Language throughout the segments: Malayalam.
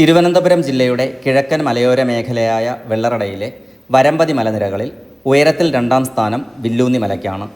തിരുവനന്തപുരം ജില്ലയുടെ കിഴക്കൻ മലയോര മേഖലയായ വെള്ളറടയിലെ വരമ്പതി മലനിരകളിൽ ഉയരത്തിൽ രണ്ടാം സ്ഥാനം വില്ലൂന്നി മലയ്ക്കാണ്.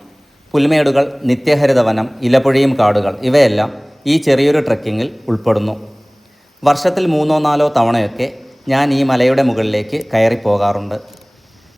പുൽമേടുകൾ നിത്യഹരിതവനം വനം ഇലപൊഴിയും കാടുകൾ ഇവയെല്ലാം ഈ ചെറിയൊരു ട്രക്കിങ്ങിൽ ഉൾപ്പെടുന്നു. വർഷത്തിൽ മൂന്നോ നാലോ തവണയൊക്കെ ഞാൻ ഈ മലയുടെ മുകളിലേക്ക് കയറിപ്പോകാറുണ്ട്.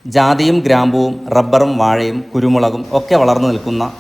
ജാതിയും ഗ്രാമ്പുവും റബ്ബറും വാഴയും കുരുമുളകും ഒക്കെ വളർന്നു നിൽക്കുന്ന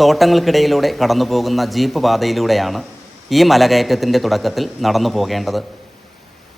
തോട്ടങ്ങൾക്കിടയിലൂടെ കടന്നു പോകുന്ന ജീപ്പ് പാതയിലൂടെയാണ് ഈ മലകയറ്റത്തിന്റെ തുടക്കത്തിൽ നടന്നു പോകേണ്ടത്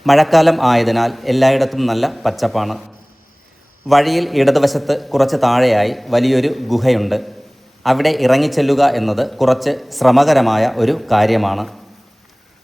മഴക്കാലം ആയതിനാൽ എല്ലായിടത്തും നല്ല പച്ചപ്പാണ്. വഴിയിൽ ഇടതുവശത്ത് കുറച്ച് താഴെയായി വലിയൊരു ഗുഹയുണ്ട്. അവിടെ ഇറങ്ങിച്ചെല്ലുക എന്നത് കുറച്ച് ശ്രമകരമായ ഒരു കാര്യമാണ്.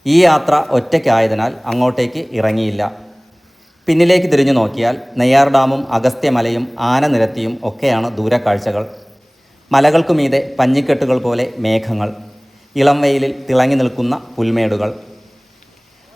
ഈ യാത്ര ഒറ്റയ്ക്കായതിനാൽ അങ്ങോട്ടേക്ക് ഇറങ്ങിയില്ല. പിന്നിലേക്ക് തിരിഞ്ഞു നോക്കിയാൽ നെയ്യാർ ഡാമും അഗസ്ത്യമലയും ആനനിരത്തിയും ഒക്കെയാണ് ദൂരക്കാഴ്ചകൾ. മലകൾക്കുമീതെ പഞ്ഞിക്കെട്ടുകൾ പോലെ മേഘങ്ങൾ. ഇളം വെയിലിൽ തിളങ്ങി നിൽക്കുന്ന പുൽമേടുകൾ.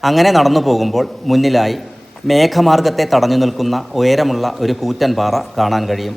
അങ്ങനെ നടന്നു പോകുമ്പോൾ മുന്നിലായി മേഘമാർഗത്തെ തടഞ്ഞു നിൽക്കുന്ന ഉയരമുള്ള ഒരു കൂറ്റൻ പാറ കാണാൻ കഴിയും.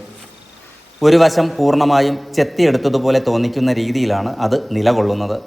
ഒരു വശം പൂർണമായും ചെത്തിയെടുത്തതുപോലെ തോന്നിക്കുന്ന രീതിയിലാണ് അത് നിലകൊള്ളുന്നത്.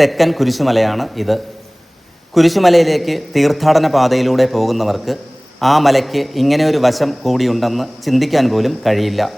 തെക്കൻ കുരിശുമലയാണ് ഇത്. കുരിശുമലയിലേക്ക് തീർത്ഥാടന പാതയിലൂടെ പോകുന്നവർക്ക് ആ മലയ്ക്ക് ഇങ്ങനെ ഒരു വശം കൂടിയുണ്ടെന്ന് ചിന്തിക്കാൻ പോലും കഴിയില്ല.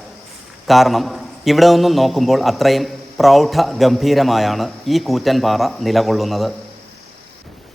കാരണം ഇവിടെ നിന്നും നോക്കുമ്പോൾ അത്രയും പ്രൗഢ ഗംഭീരമായാണ് ഈ കൂറ്റൻ പാറ നിലകൊള്ളുന്നത്.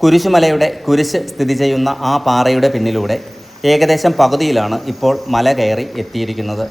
കുരിശുമലയുടെ കുരിശ് സ്ഥിതി ചെയ്യുന്ന ആ പാറയുടെ പിന്നിലൂടെ ഏകദേശം പകുതിയിലാണ് ഇപ്പോൾ മല കയറി എത്തിയിരിക്കുന്നത്.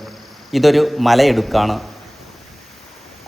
ഇതൊരു മലയിടുക്കാണ്.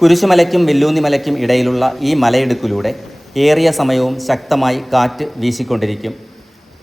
കുരിശുമലയ്ക്കും വില്ലൂന്നിമലയ്ക്കും ഇടയിലുള്ള ഈ മലയിടുക്കിലൂടെ ഏറിയ സമയവും ശക്തമായി കാറ്റ് വീശിക്കൊണ്ടിരിക്കും.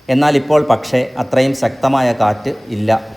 എന്നാൽ ഇപ്പോൾ പക്ഷേ അത്രയും ശക്തമായ കാറ്റ് ഇല്ല.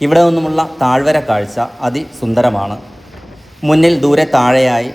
ഇവിടെ നിന്നുമുള്ള താഴ്വര കാഴ്ച അതിസുന്ദരമാണ്. മുന്നിൽ ദൂരെ താഴെയായി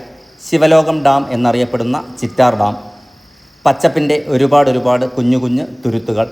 ശിവലോകം ഡാം എന്നറിയപ്പെടുന്ന ചിറ്റാർ ഡാം. പച്ചപ്പിന്റെ ഒരുപാട് ഒരുപാട് കുഞ്ഞു കുഞ്ഞു തുരുത്തുകൾ.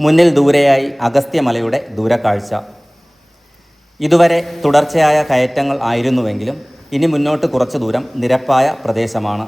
മുന്നിൽ ദൂരെയായി അഗസ്ത്യമലയുടെ ദൂരക്കാഴ്ച. ഇതുവരെ തുടർച്ചയായ കയറ്റങ്ങൾ ആയിരുന്നുവെങ്കിലും ഇനി മുന്നോട്ട് കുറച്ച് ദൂരം നിരപ്പായ പ്രദേശമാണ്.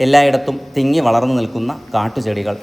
എല്ലായിടത്തും തിങ്ങി വളർന്നു നിൽക്കുന്ന കാട്ടുചെടികൾ.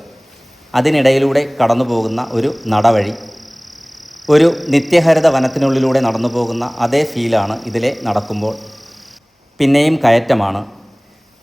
അതിനിടയിലൂടെ കടന്നു പോകുന്ന ഒരു നടവഴി. ഒരു നിത്യഹരിത വനത്തിനുള്ളിലൂടെ നടന്നു പോകുന്ന അതേ ഫീലാണ് ഇതിലെ നടക്കുമ്പോൾ. പിന്നെയും കയറ്റമാണ്.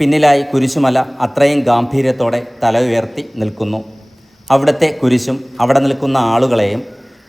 പിന്നിലായി കുരിശുമല അത്രയും ഗാംഭീര്യത്തോടെ തല ഉയർത്തി നിൽക്കുന്നു. അവിടുത്തെ കുരിശും അവിടെ നിൽക്കുന്ന ആളുകളെയും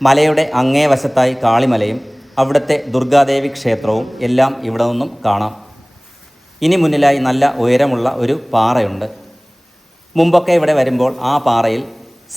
മലയുടെ അങ്ങേ വശത്തായി കാളിമലയും അവിടുത്തെ ദുർഗാദേവി ക്ഷേത്രവും എല്ലാം ഇവിടെ നിന്നും കാണാം. ഇനി മുന്നിലായി നല്ല ഉയരമുള്ള ഒരു പാറയുണ്ട്. മുമ്പൊക്കെ ഇവിടെ വരുമ്പോൾ ആ പാറയിൽ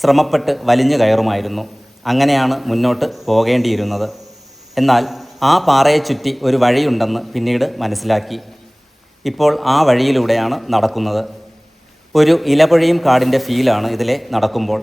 ശ്രമപ്പെട്ട് വലിഞ്ഞു കയറുമായിരുന്നു. അങ്ങനെയാണ് മുന്നോട്ട് പോകേണ്ടിയിരുന്നത്. എന്നാൽ ആ പാറയെ ചുറ്റി ഒരു വഴിയുണ്ടെന്ന് പിന്നീട് മനസ്സിലാക്കി. ഇപ്പോൾ ആ വഴിയിലൂടെയാണ് നടക്കുന്നത്. ഒരു ഇലപൊഴിയും കാടിന്റെ ഫീലാണ് ഇതിലെ നടക്കുമ്പോൾ.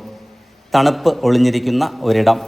തണുപ്പ് ഒളിഞ്ഞിരിക്കുന്ന ഒരിടം.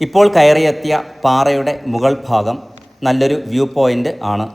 ഇപ്പോൾ കയറിയെത്തിയ പാറയുടെ മുകൾ ഭാഗം നല്ലൊരു വ്യൂ പോയിന്റ് ആണ്.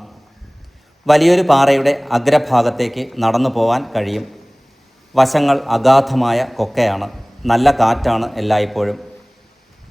വലിയൊരു പാറയുടെ അഗ്രഭാഗത്തേക്ക് നടന്നു പോകാൻ കഴിയും. വശങ്ങൾ അഗാധമായ കൊക്കയാണ്. നല്ല കാറ്റാണ് എല്ലായ്പ്പോഴും.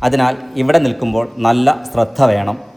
അതിനാൽ ഇവിടെ നിൽക്കുമ്പോൾ നല്ല ശ്രദ്ധ വേണം.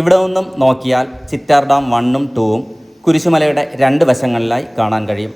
ഇവിടെ നിന്നും നോക്കിയാൽ ചിറ്റാർ ഡാം വണ്ണും ടൂവും കുരിശുമലയുടെ രണ്ട് വശങ്ങളിലായി കാണാൻ കഴിയും.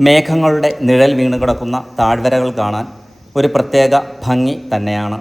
മേഘങ്ങളുടെ നിഴൽ വീണ് കിടക്കുന്ന താഴ്വരകൾ കാണാൻ ഒരു പ്രത്യേക ഭംഗി തന്നെയാണ്.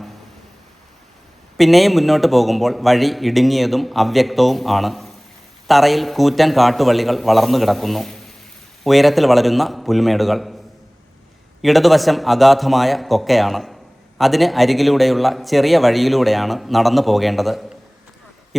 പിന്നെയും മുന്നോട്ട് പോകുമ്പോൾ വഴി ഇടുങ്ങിയതും അവ്യക്തവും ആണ്. തറയിൽ കൂറ്റൻ കാട്ടുവള്ളികൾ വളർന്നു കിടക്കുന്നു. ഉയരത്തിൽ വളരുന്ന പുൽമേടുകൾ. ഇടതുവശം അഗാധമായ കൊക്കയാണ്. അതിന് അരികിലൂടെയുള്ള ചെറിയ വഴിയിലൂടെയാണ് നടന്നു പോകേണ്ടത്.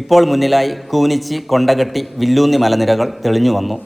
ഇപ്പോൾ മുന്നിലായി കൂനിച്ചി കൊണ്ടകെട്ടി വില്ലൂന്നി മലനിരകൾ തെളിഞ്ഞു വന്നു.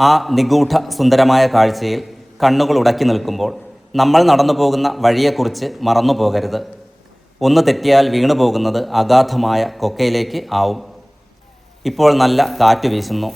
ആ നിഗൂഢ സുന്ദരമായ കാഴ്ചയിൽ കണ്ണുകൾ ഉടക്കി നിൽക്കുമ്പോൾ നമ്മൾ നടന്നു പോകുന്ന വഴിയെക്കുറിച്ച് മറന്നു പോകരുത്. ഒന്ന് തെറ്റിയാൽ വീണു പോകുന്നത് അഗാധമായ കൊക്കയിലേക്ക് ആവും. ഇപ്പോൾ നല്ല കാറ്റ് വീശുന്നു.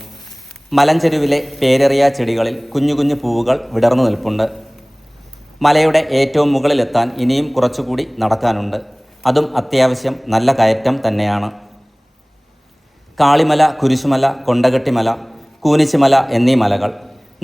മലഞ്ചെരുവിലെ പേരെറിയ ചെടികളിൽ കുഞ്ഞു കുഞ്ഞു പൂവുകൾ വിടർന്നു നിൽപ്പുണ്ട്. മലയുടെ ഏറ്റവും മുകളിലെത്താൻ ഇനിയും കുറച്ചുകൂടി നടക്കാനുണ്ട്. അതും അത്യാവശ്യം നല്ല കയറ്റം തന്നെയാണ്. കാളിമല കുരിശുമല കൊണ്ടകട്ടിമല കൂനിച്ചിമല എന്നീ മലകൾ.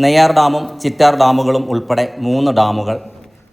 നെയ്യാർ ഡാമും ചിറ്റാർ ഡാമുകളും ഉൾപ്പെടെ മൂന്ന് ഡാമുകൾ.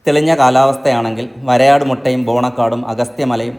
തെളിഞ്ഞ കാലാവസ്ഥയാണെങ്കിൽ വരയാട് മുട്ടയും ബോണക്കാടും അഗസ്ത്യമലയും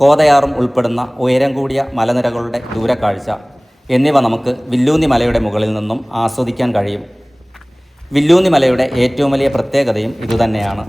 കോതയാറും ഉൾപ്പെടുന്ന ഉയരം കൂടിയ മലനിരകളുടെ ദൂരക്കാഴ്ച എന്നിവ നമുക്ക് വില്ലൂന്നി മലയുടെ മുകളിൽ നിന്നും ആസ്വദിക്കാൻ കഴിയും. വില്ലൂന്നി മലയുടെ ഏറ്റവും വലിയ പ്രത്യേകതയും ഇതുതന്നെയാണ്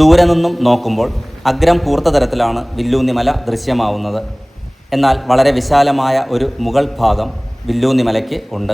ദൂരെ നിന്നും നോക്കുമ്പോൾ അഗ്രം കൂർത്ത തരത്തിലാണ് വില്ലൂന്നി മല ദൃശ്യമാവുന്നത്. എന്നാൽ വളരെ വിശാലമായ ഒരു മുകൾ ഭാഗം വില്ലൂന്നി മലയ്ക്ക് ഉണ്ട്.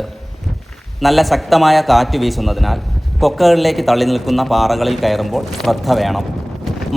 നല്ല ശക്തമായ കാറ്റ് വീശുന്നതിനാൽ കൊക്കകളിലേക്ക് തള്ളി നിൽക്കുന്ന പാറകളിൽ കയറുമ്പോൾ ശ്രദ്ധ വേണം.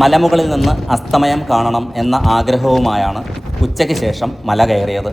മലമുകളിൽ നിന്ന് അസ്തമയം കാണണം എന്ന ആഗ്രഹവുമായാണ് ഉച്ചയ്ക്ക് ശേഷം മല കയറിയത്.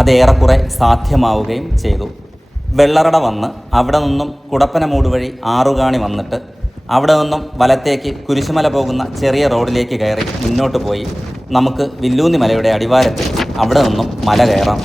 അതേറെക്കുറെ സാധ്യമാവുകയും ചെയ്തു. വെള്ളറട വന്ന് അവിടെ നിന്നും കുടപ്പനമൂട് വഴി ആറുകാണി വന്നിട്ട് അവിടെ നിന്നും വലത്തേക്ക് കുരിശുമല പോകുന്ന ചെറിയ റോഡിലേക്ക് കയറി മുന്നോട്ട് പോയി നമുക്ക് വില്ലൂന്നി മലയുടെ അടിവാരത്തെത്തി. അവിടെ നിന്നും മല കയറാം.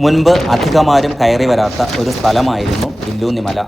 മുൻപ് അധികമാരും കയറി വരാത്ത ഒരു സ്ഥലമായിരുന്നു ഇല്ലൂന്നിമല.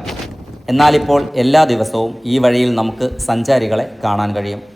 എന്നാലിപ്പോൾ എല്ലാ ദിവസവും ഈ വഴിയിൽ നമുക്ക് സഞ്ചാരികളെ കാണാൻ കഴിയും.